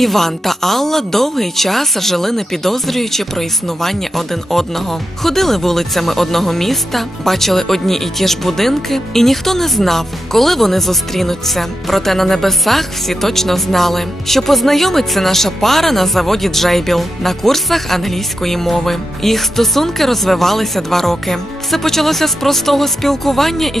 Іван та Алла довгий час жили не підозрюючи про існування один одного. Ходили вулицями одного міста, бачили одні і ті ж будинки, і ніхто не знав, коли вони зустрінуться. Проте на небесах всі точно знали, що познайомиться наша пара на заводі Джейбіл на курсах англійської мови. Їх стосунки розвивалися два роки. Все почалося з простого спілкування і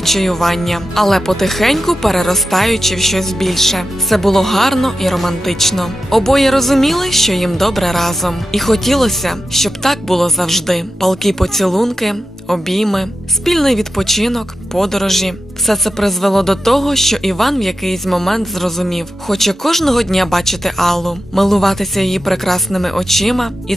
чаювання, але потихеньку переростаючи в щось більше. Все було гарно і романтично. Обоє розуміли, що їм добре разом, і хотілося, щоб так було завжди. Палкі поцілунки, обійми, спільний відпочинок, подорожі. Все це призвело до того, що Іван в якийсь момент зрозумів, хоче кожного дня бачити Аллу, милуватися її прекрасними очима і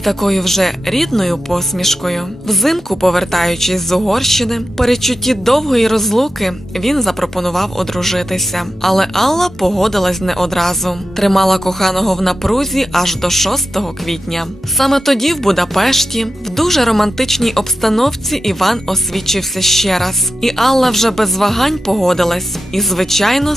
такою вже рідною посмішкою. Взимку, повертаючись з Угорщини, перечутті довгої розлуки, він запропонував одружитися. Але Алла погодилась не одразу, тримала коханого в напрузі аж до 6 квітня. Саме тоді, в Будапешті, в дуже романтичній обстановці Іван освічився ще раз, і Алла вже без вагань погодилась і, звичайно,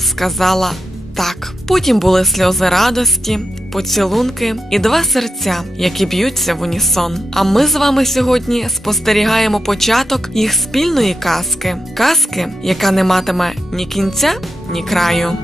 сказала так. Потім були сльози радості, поцілунки і два серця, які б'ються в унісон. А ми з вами сьогодні спостерігаємо початок їх спільної казки, казки, яка не матиме ні кінця, ні краю.